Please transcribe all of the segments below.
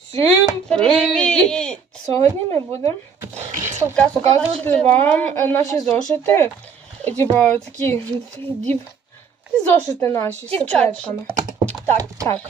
Всім Привіт! Сьогодні ми будемо Показувати, вам е, наші зошити. Типа такі дів... зошити наші з секретками. Так, Так,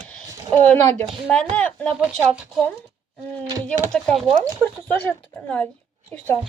е, Надя. в мене на початку м, є отака вон, просто зошит Наді. І все.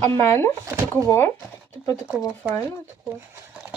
А в мене такого, типу такого файно, такого.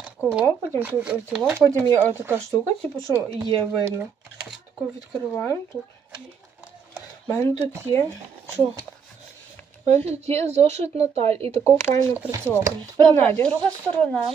Такого, потім тут оцього, потім є отака штука, типу, що є видно. Таку відкриваємо тут. У мене тут є. Що? У мене тут є зошит Наталь і таку файну працювати. Тепер Добре, Надя. друга сторона.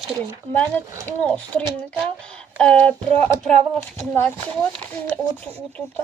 сторінка. У мене ну, сторінка е, про правила в кімнаті. От, от, от, от тут.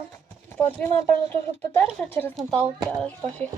От він, напевно, трохи потерся через Наталки, але пофіг.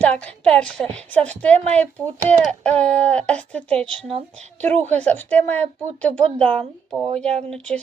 Так, перше, завжди має бути е, естетично. Друге, завжди має бути вода, бо я вночі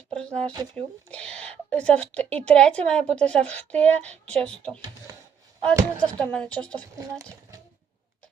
сиплю. Завжди, і третє має бути завжди чисто. Але не завжди в мене чисто в кімнаті.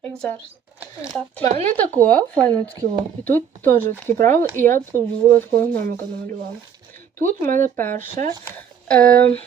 Як зараз. Ну, так. У мене такого файно во. І тут теж такі правила, і я тут була такого гномика намалювала. Тут в мене перше. Е,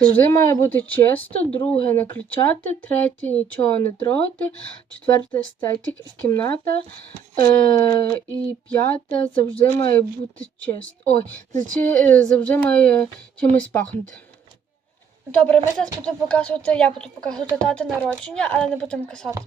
завжди має бути чисто, друге не кричати, третє нічого не трогати, четверте естетик, кімната. Е, і п'яте завжди має бути чисто. Ой, е, завжди має чимось пахнути. Добре, ми зараз будемо показувати, я буду показувати дати народження, але не будемо казати.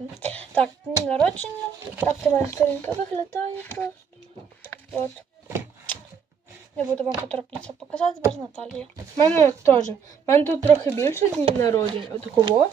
Так, народження. Так ти моя сторінка виглядає просто. От. Не буду вам це показати, тепер Наталія. У мене теж. У мене тут трохи більше днів народжень, отакого.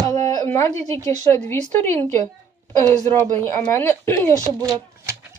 Але в Наді тільки ще дві сторінки е, зроблені, а в мене я ще була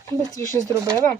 швидше зробила.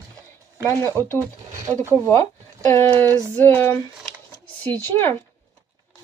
У мене отут отакого е, з січня.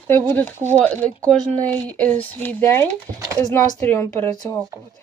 Та я буду такого кожний е, свій день з настроєм перецьокувати.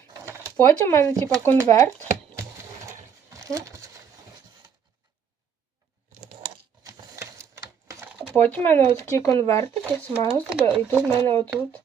Потім в мене, типа, конверт. Потім в мене отакі конвертики, його зробила, і тут в мене отут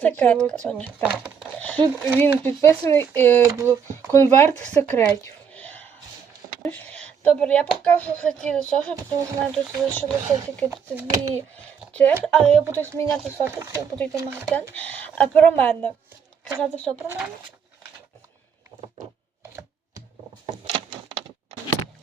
Секрет, коротше. Так. Тут він підписаний е, конверт секретів. Добре, я покажу хотіла соші, тому що в мене тут залишилося тільки дві цих, але я буду зміняти соші, я буду йти в магазин. А про мене. Казати все про мене.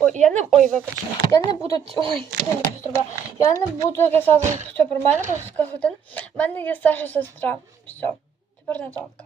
Ой, я не. Ой, вибач. Я не буду. Ой, це не зробила. Я не буду казати все про мене, просто скажу один. У мене є старша сестра. Все. Тепер Наталка.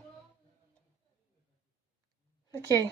Окей.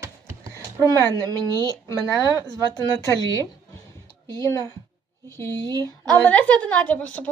Про мене. Мені мене звати Наталі. Її на її. А мене звати Надя, просто